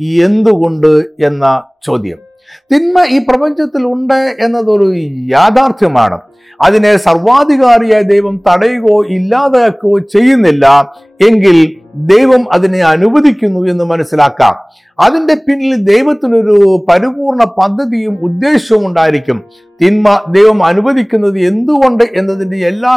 എന്തുകൊണ്ട് എന്ന ചോദ്യം. തിന്മ ഈ പ്രപഞ്ചത്തിൽ ഉണ്ട് എന്നതൊരു യാഥാർത്ഥ്യമാണ്. അതിനെ സർവാധികാരിയായ ദൈവം തടയുകയോ ഇല്ലാതാക്കുകയോ ചെയ്യുന്നില്ല. എങ്കിൽ ദൈവം അതിനെ അനുവദിക്കുന്നു എന്ന് മനസ്സിലാക്കാം. അതിന്റെ പിന്നിൽ ദൈവത്തിനൊരു പരിപൂർണ പദ്ധതിയും ഉദ്ദേശവും ഉണ്ടായിരിക്കും. തിന്മ ദൈവം അനുവദിക്കുന്നത് എന്തുകൊണ്ട് എന്നതിന്റെ എല്ലാ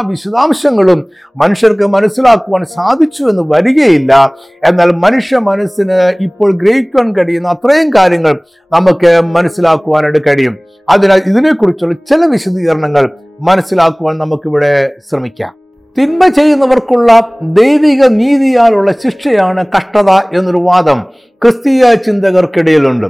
വിശദാംശങ്ങളും മനുഷ്യർക്ക് മനസ്സിലാക്കുവാൻ സാധിച്ചു എന്ന് വരികയില്ല. എന്നാൽ മനുഷ്യ മനസ്സിന് ഇപ്പോൾ ഗ്രഹിക്കുവാൻ കഴിയുന്ന അത്രയും കാര്യങ്ങൾ നമുക്ക് മനസ്സിലാക്കുവാനായിട്ട് കഴിയും. അതിനാൽ ഇതിനെക്കുറിച്ചുള്ള ചില വിശദീകരണങ്ങൾ മനസ്സിലാക്കുവാൻ നമുക്കിവിടെ ശ്രമിക്കാം. തിന്മ ചെയ്യുന്നവർക്കുള്ള ദൈവിക നീതിയാലുള്ള ശിക്ഷയാണ് കഷ്ടത എന്നൊരു വാദം ക്രിസ്തീയ ചിന്തകർക്കിടയിലുണ്ട്.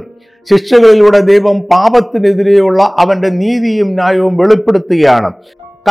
ശിക്ഷകളിലൂടെ ദൈവം പാപത്തിനെതിരെയുള്ള അവന്റെ നീതിയും ന്യായവും വെളിപ്പെടുത്തുകയാണ്.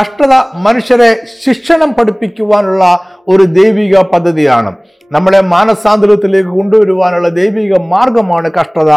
കഷ്ടത മനുഷ്യരെ ശിക്ഷണം പഠിപ്പിക്കുവാനുള്ള ഒരു ദൈവിക പദ്ധതിയാണ്. നമ്മളെ മാനസാന്തരത്തിലേക്ക് കൊണ്ടുവരുവാനുള്ള ദൈവിക മാർഗമാണ് കഷ്ടത.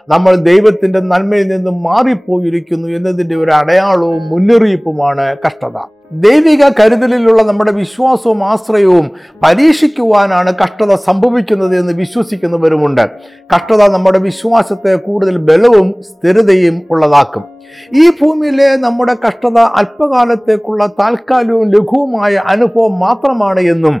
നമ്മൾ ദൈവത്തിന്റെ നന്മയിൽ നിന്നും മാറിപ്പോയിരിക്കുന്നു എന്നതിന്റെ ഒരു അടയാളവും മുന്നറിയിപ്പുമാണ് കഷ്ടത. ദൈവിക കരുതലിലുള്ള നമ്മുടെ വിശ്വാസവും ആശ്രയവും പരീക്ഷിക്കുവാനാണ് കഷ്ടത സംഭവിക്കുന്നത് എന്ന് വിശ്വസിക്കുന്നവരുമുണ്ട്. കഷ്ടത നമ്മുടെ വിശ്വാസത്തെ കൂടുതൽ ബലവും സ്ഥിരതയും ഉള്ളതാക്കും. ഈ ഭൂമിയിലെ നമ്മുടെ കഷ്ടത അല്പകാലത്തേക്കുള്ള താൽക്കാലികവും ലഘുവുമായ അനുഭവം മാത്രമാണ് എന്നും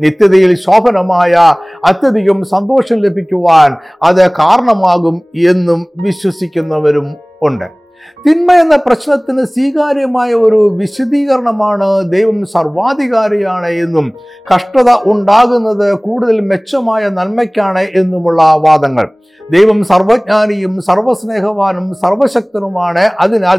നിത്യതയിൽ ശോഭനമായ അത്യധികം സന്തോഷം ലഭിക്കുവാൻ അത് കാരണമാകും എന്നും വിശ്വസിക്കുന്നവരും ഉണ്ട്. തിന്മ എന്ന പ്രശ്നത്തിന് സ്വീകാര്യമായ ഒരു വിശദീകരണമാണ് ദൈവം സർവാധികാരിയാണ് എന്നും കഷ്ടത ഉണ്ടാകുന്നത് കൂടുതൽ മെച്ചമായ നന്മയ്ക്കാണ് എന്നുമുള്ള വാദങ്ങൾ. ദൈവം സർവജ്ഞാനിയും സർവസ്നേഹവാനും സർവശക്തനുമാണ്. അതിനാൽ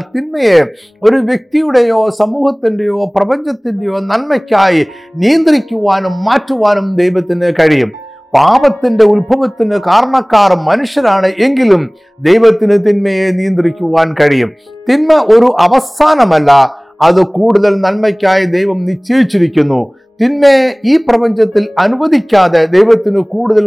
തിന്മയെ ഒരു വ്യക്തിയുടെയോ സമൂഹത്തിന്റെയോ പ്രപഞ്ചത്തിന്റെയോ നന്മയ്ക്കായി നിയന്ത്രിക്കുവാനും മാറ്റുവാനും ദൈവത്തിന് കഴിയും. പാപത്തിന്റെ ഉത്ഭവത്തിന് കാരണക്കാർ മനുഷ്യരാണ് എങ്കിലും ദൈവത്തിന് തിന്മയെ നിയന്ത്രിക്കുവാൻ കഴിയും. തിന്മ ഒരു അവസാനമല്ല അത് കൂടുതൽ നന്മയ്ക്കായി ദൈവം നിശ്ചയിച്ചിരിക്കുന്നു. തിന്മയെ ഈ പ്രപഞ്ചത്തിൽ അനുവദിക്കാതെ ദൈവത്തിന് കൂടുതൽ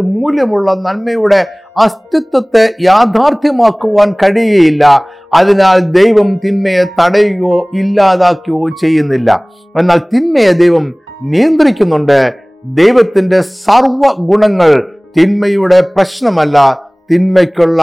മൂല്യമുള്ള നന്മയുടെ അസ്തിത്വത്തെ യാഥാർത്ഥ്യമാക്കുവാൻ കഴിയുകയില്ല. അതിനാൽ ദൈവം തിന്മയെ തടയുകയോ ഇല്ലാതാക്കുകയോ ചെയ്യുന്നില്ല. എന്നാൽ തിന്മയെ ദൈവം നിയന്ത്രിക്കുന്നുണ്ട്. ദൈവത്തിന്റെ സർവ ഗുണങ്ങൾ തിന്മയുടെ പ്രശ്നമല്ല തിന്മയ്ക്കുള്ള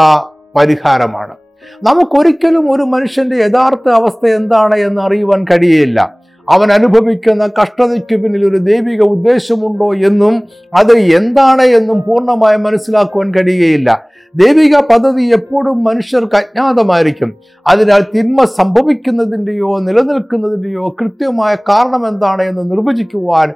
പരിഹാരമാണ്. നമുക്കൊരിക്കലും ഒരു മനുഷ്യന്റെ യഥാർത്ഥ അവസ്ഥ എന്താണ് എന്ന് അറിയുവാൻ കഴിയില്ല അവൻ അനുഭവിക്കുന്ന കഷ്ടതയ്ക്ക് പിന്നിൽ ഒരു ദൈവിക ഉദ്ദേശമുണ്ടോ എന്നും അത് എന്താണ് എന്നും പൂർണമായി മനസ്സിലാക്കുവാൻ കഴിയുകയില്ല. ദൈവിക പദ്ധതി എപ്പോഴും മനുഷ്യർക്ക് അജ്ഞാതമായിരിക്കും. അതിനാൽ തിന്മ സംഭവിക്കുന്നതിന്റെയോ നിലനിൽക്കുന്നതിന്റെയോ കൃത്യമായ കാരണം എന്താണ് എന്ന് നിർവചിക്കുവാൻ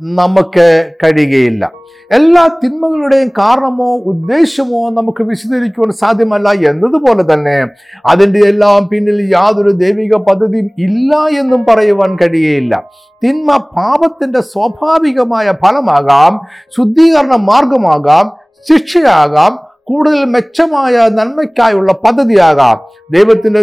നമുക്ക് കഴിയുകയില്ല. എല്ലാ തിന്മകളുടെയും കാരണമോ ഉദ്ദേശമോ നമുക്ക് വിശദീകരിക്കുവാൻ സാധ്യമല്ല എന്നതുപോലെ തന്നെ അതിന്റെ എല്ലാം പിന്നിൽ യാതൊരു ദൈവിക പദ്ധതിയും ഇല്ല എന്നും പറയുവാൻ കഴിയുകയില്ല തിന്മ പാപത്തിന്റെ സ്വാഭാവികമായ ഫലമാകാം ശുദ്ധീകരണ മാർഗമാകാം ശിക്ഷയാകാം കൂടുതൽ മെച്ചമായ നന്മയ്ക്കായുള്ള പദ്ധതിയാകാം ദൈവത്തിന്റെ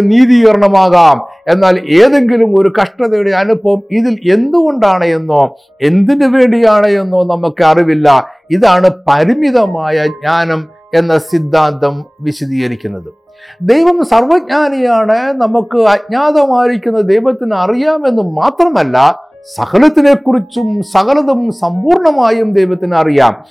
നീതീകരണമാകാം. എന്നാൽ ഏതെങ്കിലും ഒരു കഷ്ടതയുടെ അനുഭവം ഇതിൽ എന്തുകൊണ്ടാണ് എന്നോ എന്തിനു വേണ്ടിയാണ് എന്നോ നമുക്ക് അറിവില്ല. ഇതാണ് പരിമിതമായ ജ്ഞാനം എന്ന സിദ്ധാന്തം വിശദീകരിക്കുന്നത്. ദൈവം സർവജ്ഞാനിയാണ്. നമുക്ക് അജ്ഞാതമായിരിക്കുന്ന ദൈവത്തിന് അറിയാമെന്ന് മാത്രമല്ല സകലത്തിനെക്കുറിച്ചും സകലതും സമ്പൂർണമായും ദൈവത്തിന് അറിയാം.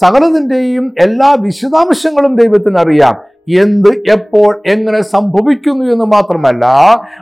സകലതിന്റെയും എല്ലാ വിശദാംശങ്ങളും ദൈവത്തിന് അറിയാം. എന്ത് എപ്പോൾ എങ്ങനെ സംഭവിക്കുന്നു എന്ന് മാത്രമല്ല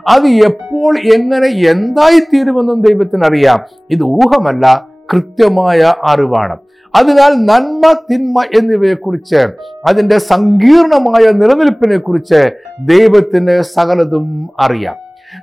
അത് എപ്പോൾ എങ്ങനെ എന്തായിത്തീരുമെന്നും ദൈവത്തിന് അറിയാം. ഇത് ഊഹമല്ല കൃത്യമായ അറിവാണ്. അതിനാൽ നന്മ തിന്മ എന്നിവയെക്കുറിച്ച് അതിന്റെ സങ്കീർണമായ നിലനിൽപ്പിനെ കുറിച്ച് ദൈവത്തിന് സകലതും അറിയാം.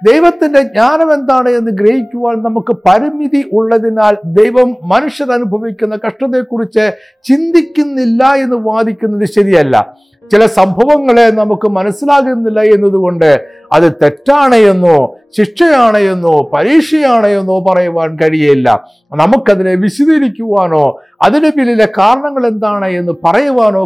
ദൈവത്തിന്റെ ജ്ഞാനം എന്താണ് എന്ന് ഗ്രഹിക്കുവാൻ നമുക്ക് പരിമിതി ഉള്ളതിനാൽ ദൈവം മനുഷ്യർ അനുഭവിക്കുന്ന കഷ്ടതയെക്കുറിച്ച് ചിന്തിക്കുന്നില്ല എന്ന് വാദിക്കുന്നത് ശരിയല്ല. ചില സംഭവങ്ങളെ നമുക്ക് മനസ്സിലാകുന്നില്ല എന്നതുകൊണ്ട് അത് തെറ്റാണ് എന്നോ ശിക്ഷയാണ് എന്നോ പരീക്ഷയാണ് എന്നോ പറയുവാൻ കഴിയില്ല. നമുക്കതിനെ വിശദീകരിക്കുവാനോ അതിന് പിന്നിലെ കാരണങ്ങൾ എന്താണ് എന്ന് പറയുവാനോ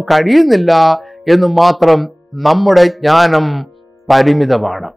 കഴിയുന്നില്ല എന്ന് മാത്രം നമ്മുടെ ജ്ഞാനം പരിമിതമാണ്.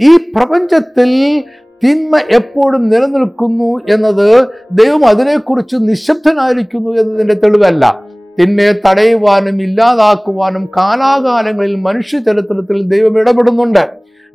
ഈ പ്രപഞ്ചത്തിൽ തിന്മ എപ്പോഴും നിലനിൽക്കുന്നു എന്നത് ദൈവം അതിനെക്കുറിച്ച് നിശബ്ദനായിരിക്കുന്നു എന്നതിന്റെ തെളിവല്ല. തിന്മയെ തടയുവാനും ഇല്ലാതാക്കുവാനും കാലാകാലങ്ങളിൽ മനുഷ്യ ചരിത്രത്തിൽ ദൈവം ഇടപെടുന്നുണ്ട്.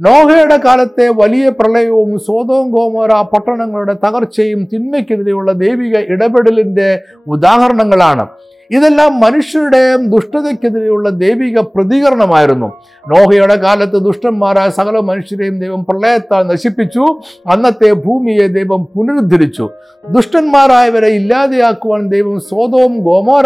നോഹയുടെ കാലത്തെ വലിയ പ്രളയവും സോതവും ഗോമോര പട്ടണങ്ങളുടെ തകർച്ചയും തിന്മയ്ക്കെതിരെയുള്ള ദൈവിക ഇടപെടലിന്റെ ഉദാഹരണങ്ങളാണ്. ഇതെല്ലാം മനുഷ്യരുടെ ദുഷ്ടതയ്ക്കെതിരെയുള്ള ദൈവിക പ്രതികരണമായിരുന്നു. നോഹയുടെ കാലത്ത് ദുഷ്ടന്മാരായ സകല മനുഷ്യരെയും ദൈവം പ്രളയത്താൽ നശിപ്പിച്ചു. അന്നത്തെ ഭൂമിയെ ദൈവം പുനരുദ്ധരിച്ചു. ദുഷ്ടന്മാരായവരെ ഇല്ലാതെയാക്കുവാൻ ദൈവം സ്വതവും ഗോമോര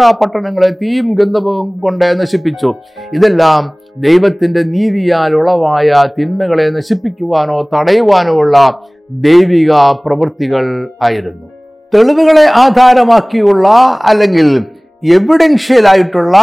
പട്ടണങ്ങളെ തീയും ഗന്ധവും കൊണ്ട് നശിപ്പിച്ചു. ഇതെല്ലാം ദൈവത്തിന്റെ നീതിയാൽ ഉളവായ തിന്മകളെ നശിപ്പിക്കുവാനോ തടയുവാനോ ഉള്ള ദൈവിക പ്രവൃത്തികൾ ആയിരുന്നു. തെളിവുകളെ ആധാരമാക്കിയുള്ള അല്ലെങ്കിൽ എവിഡൻഷ്യലായിട്ടുള്ള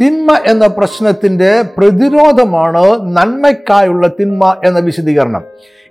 തിന്മ എന്ന പ്രശ്നത്തിന്റെ പ്രതിരോധമാണ് നന്മയ്ക്കായുള്ള തിന്മ എന്ന വിശദീകരണം.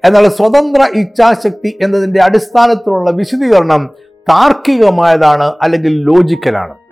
എന്നാൽ സ്വതന്ത്ര ഇച്ഛാശക്തി എന്നതിന്റെ അടിസ്ഥാനത്തിലുള്ള വിശദീകരണം താർക്കികമായതാണ് അല്ലെങ്കിൽ ലോജിക്കലാണ്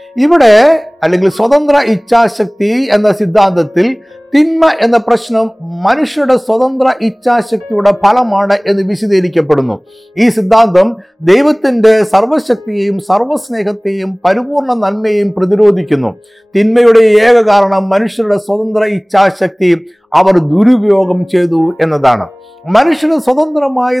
ഇവിടെ അല്ലെങ്കിൽ സ്വതന്ത്ര ഇച്ഛാശക്തി എന്ന സിദ്ധാന്തത്തിൽ തിന്മ എന്ന പ്രശ്നം മനുഷ്യരുടെ സ്വതന്ത്ര ഇച്ഛാശക്തിയുടെ ഫലമാണ് എന്ന് വിശദീകരിക്കപ്പെടുന്നു. ഈ സിദ്ധാന്തം ദൈവത്തിന്റെ സർവശക്തിയെയും സർവസ്നേഹത്തെയും പരിപൂർണ നന്മയെയും പ്രതിരോധിക്കുന്നു. തിന്മയുടെ ഏക കാരണം മനുഷ്യരുടെ സ്വതന്ത്ര ഇച്ഛാശക്തി അവർ ദുരുപയോഗം ചെയ്തു എന്നതാണ്. മനുഷ്യന് സ്വതന്ത്രമായി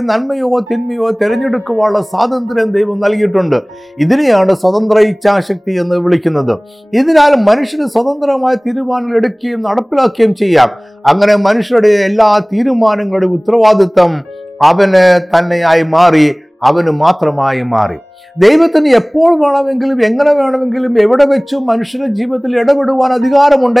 നന്മയോ തിന്മയോ തിരഞ്ഞെടുക്കുവാനുള്ള സ്വാതന്ത്ര്യം ദൈവം നൽകിയിട്ടുണ്ട്. ഇതിനെയാണ് സ്വതന്ത്ര ഇച്ഛാശക്തി എന്ന് വിളിക്കുന്നത്. ഇതിനാൽ മനുഷ്യന് സ്വതന്ത്രമായ തീരുമാനങ്ങൾ എടുക്കുകയും നടപ്പിലാക്കുകയും ചെയ്യാം. അങ്ങനെ മനുഷ്യരുടെ എല്ലാ തീരുമാനങ്ങളുടെ ഉത്തരവാദിത്തം അവന് തന്നെയായി മാറി അവന് മാത്രമായി മാറി. ദൈവത്തിന് എപ്പോൾ വേണമെങ്കിലും എങ്ങനെ വേണമെങ്കിലും എവിടെ വെച്ചും മനുഷ്യന്റെ ജീവിതത്തിൽ ഇടപെടുവാൻ അധികാരമുണ്ട്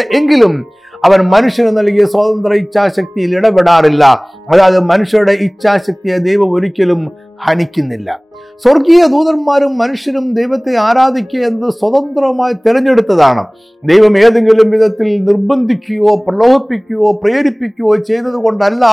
എങ്കിലും അവൻ മനുഷ്യന് നൽകിയ സ്വതന്ത്ര ഇച്ഛാശക്തിയിൽ ഇടപെടാറില്ല. അതായത് മനുഷ്യരുടെ ഇച്ഛാശക്തിയെ ദൈവം ഒരിക്കലും ഹനിക്കുന്നില്ല. സ്വർഗീയ ദൂതന്മാരും മനുഷ്യരും ദൈവത്തെ ആരാധിക്കുക എന്നത് സ്വതന്ത്രമായി തിരഞ്ഞെടുത്തതാണ്. ദൈവം ഏതെങ്കിലും വിധത്തിൽ നിർബന്ധിക്കുകയോ പ്രലോഭിപ്പിക്കുകയോ പ്രേരിപ്പിക്കുകയോ ചെയ്തത് കൊണ്ടല്ല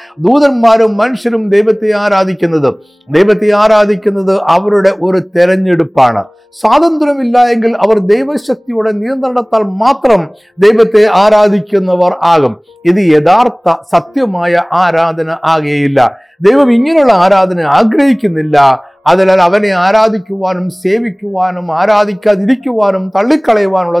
ദൂതന്മാരും മനുഷ്യരും ദൈവത്തെ ആരാധിക്കുന്നത്. ദൈവത്തെ ആരാധിക്കുന്നത് അവരുടെ ഒരു തെരഞ്ഞെടുപ്പാണ്. സ്വാതന്ത്ര്യമില്ല എങ്കിൽ അവർ ദൈവശക്തിയുടെ നിയന്ത്രണത്താൽ മാത്രം ദൈവത്തെ ആരാധിക്കുന്നവർ ആകും. ഇത് യഥാർത്ഥ സത്യമായ ആരാധന ആകെയില്ല. ദൈവം ഇങ്ങനെയുള്ള ആരാധന ആഗ്രഹിക്കുന്നില്ല. അതിനാൽ അവനെ ആരാധിക്കുവാനും സേവിക്കുവാനും ആരാധിക്കാതിരിക്കുവാനും തള്ളിക്കളയുവാനുള്ള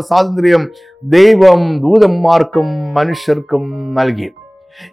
സ്വാതന്ത്ര്യം ദൈവം ദൂതന്മാർക്കും മനുഷ്യർക്കും നൽകി.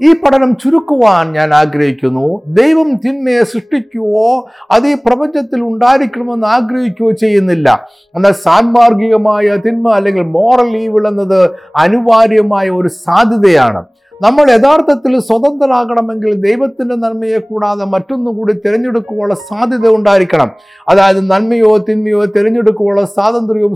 ഈ പഠനം ചുരുക്കുവാൻ ഞാൻ ആഗ്രഹിക്കുന്നു. ദൈവം തിന്മയെ സൃഷ്ടിക്കുവോ അത് ഈ പ്രപഞ്ചത്തിൽ ഉണ്ടായിരിക്കണമെന്ന് ആഗ്രഹിക്കുകയോ ചെയ്യുന്നില്ല. എന്നാൽ സാൻമാർഗികമായ തിന്മ അല്ലെങ്കിൽ മോറൽ ഈവിൾ എന്നത് അനിവാര്യമായ ഒരു സാധ്യതയാണ്. നമ്മൾ യഥാർത്ഥത്തിൽ സ്വതന്ത്രരാകണമെങ്കിൽ ദൈവത്തിന്റെ നന്മയെ കൂടാതെ മറ്റൊന്നും കൂടി തിരഞ്ഞെടുക്കുവാനുള്ള സാധ്യത ഉണ്ടായിരിക്കണം. അതായത് നന്മയോ തിന്മയോ തിരഞ്ഞെടുക്കുവാനുള്ള സ്വാതന്ത്ര്യവും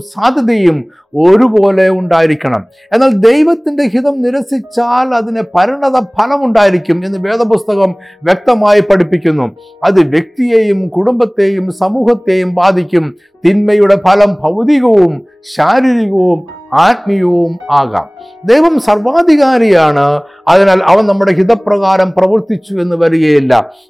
സാധ്യതയും ഒരുപോലെ ഉണ്ടായിരിക്കണം. എന്നാൽ ദൈവത്തിന്റെ ഹിതം നിരസിച്ചാൽ അതിന് പരിണത ഫലം ഉണ്ടായിരിക്കും എന്ന് വേദപുസ്തകം വ്യക്തമായി പഠിപ്പിക്കുന്നു. അത് വ്യക്തിയെയും കുടുംബത്തെയും സമൂഹത്തെയും ബാധിക്കും. തിന്മയുടെ ഫലം ഭൗതികവും ശാരീരികവും ആത്മീയവും ആകാം. ദൈവം സർവാധികാരിയാണ്. അതിനാൽ അവൻ നമ്മുടെ ഹിതപ്രകാരം പ്രവർത്തിച്ചു എന്ന് വരികയില്ല.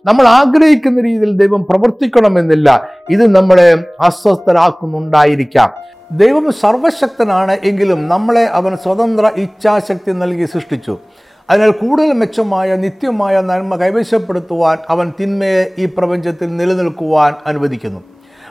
നമ്മൾ ആഗ്രഹിക്കുന്ന രീതിയിൽ ദൈവം പ്രവർത്തിക്കണമെന്നില്ല. ഇത് നമ്മളെ അസ്വസ്ഥരാക്കുന്നുണ്ടായിരിക്കാം. ദൈവം സർവശക്തനാണ് എങ്കിലും നമ്മളെ അവൻ സ്വതന്ത്ര ഇച്ഛാശക്തി നൽകി സൃഷ്ടിച്ചു. അതിനാൽ കൂടുതൽ മെച്ചമായ നിത്യമായ നന്മ കൈവശപ്പെടുത്തുവാൻ അവൻ തിന്മയെ ഈ പ്രപഞ്ചത്തിൽ നിലനിൽക്കുവാൻ അനുവദിക്കുന്നു.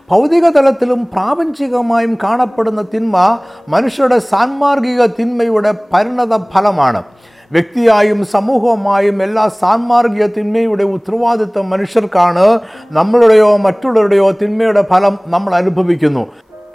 ഭൗതിക തലത്തിലും പ്രാപഞ്ചികമായും കാണപ്പെടുന്ന തിന്മ മനുഷ്യരുടെ സാൻമാർഗിക തിന്മയുടെ പരിണത ഫലമാണ്. വ്യക്തിയായും സമൂഹമായും എല്ലാ സാൻമാർഗിക തിന്മയുടെ ഉത്തരവാദിത്വം മനുഷ്യർക്കാണ്. നമ്മളുടെയോ മറ്റുള്ളവരുടെയോ തിന്മയുടെ ഫലം നമ്മൾ അനുഭവിക്കുന്നു.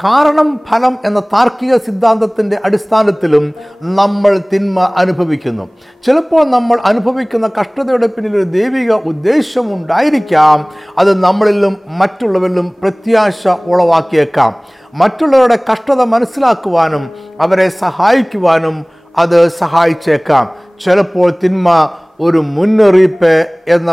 കാരണം ഫലം എന്ന താർക്കിക സിദ്ധാന്തത്തിന്റെ അടിസ്ഥാനത്തിലും നമ്മൾ തിന്മ അനുഭവിക്കുന്നു. ചിലപ്പോൾ നമ്മൾ അനുഭവിക്കുന്ന കഷ്ടതയുടെ പിന്നിൽ ഒരു ദൈവിക ഉദ്ദേശം ഉണ്ടായിരിക്കാം അത് നമ്മളിലും മറ്റുള്ളവരിലും പ്രത്യാശ ഉളവാക്കിയേക്കാം. മറ്റുള്ളവരുടെ കഷ്ടത മനസ്സിലാക്കുവാനും അവരെ സഹായിക്കുവാനും അത് സഹായിച്ചേക്കാം. ചിലപ്പോൾ തിന്മ ഒരു മുന്നറിയിപ്പ് എന്ന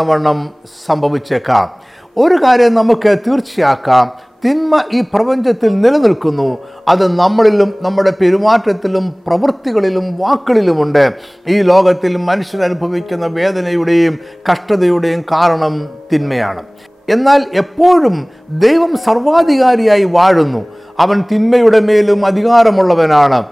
വണ്ണം സംഭവിച്ചേക്കാം. ഒരു കാര്യം നമുക്ക് തീർച്ചയാക്കാം. തിന്മ ഈ പ്രപഞ്ചത്തിൽ നിലനിൽക്കുന്നു. അത് നമ്മളിലും നമ്മുടെ പെരുമാറ്റത്തിലും പ്രവൃത്തികളിലും വാക്കുകളിലുമുണ്ട്. ഈ ലോകത്തിൽ മനുഷ്യർ അനുഭവിക്കുന്ന വേദനയുടെയും കഷ്ടതയുടെയും കാരണം തിന്മയാണ്. എന്നാൽ എപ്പോഴും ദൈവം സർവാധികാരിയായി വാഴുന്നു. അവൻ തിന്മയുടെ മേലും അധികാരമുള്ളവനാണ്.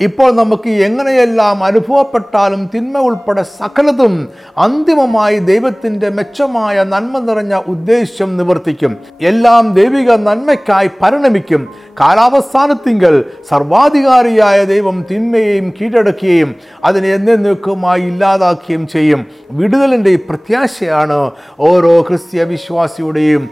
ഇപ്പോൾ നമുക്ക് എങ്ങനെയെല്ലാം അനുഭവപ്പെട്ടാലും തിന്മ ഉൾപ്പെടെ സകലതും അന്തിമമായി ദൈവത്തിന്റെ മെച്ചമായ നന്മ നിറഞ്ഞ ഉദ്ദേശ്യം നിവർത്തിക്കും. എല്ലാം ദൈവിക നന്മയ്ക്കായി പരിണമിക്കും. കാലാവസ്ഥാനത്തിങ്കൽ സർവാധികാരിയായ ദൈവം തിന്മയെയും കീഴടക്കുകയും അതിനെ എന്നേക്കുമായി ഇല്ലാതാക്കുകയും ചെയ്യും. വിടുതലിന്റെ പ്രത്യാശയാണ് ഓരോ ക്രിസ്ത്യ വിശ്വാസിയുടെയും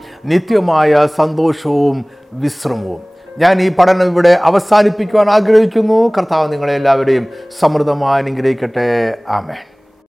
നിത്യമായ സന്തോഷവും വിശ്രമവും. ഞാൻ ഈ പഠനം ഇവിടെ അവസാനിപ്പിക്കുവാൻ ആഗ്രഹിക്കുന്നു. കർത്താവ് നിങ്ങളെ എല്ലാവരെയും സമൃദ്ധമായി അനുഗ്രഹിക്കട്ടെ. ആമേൻ.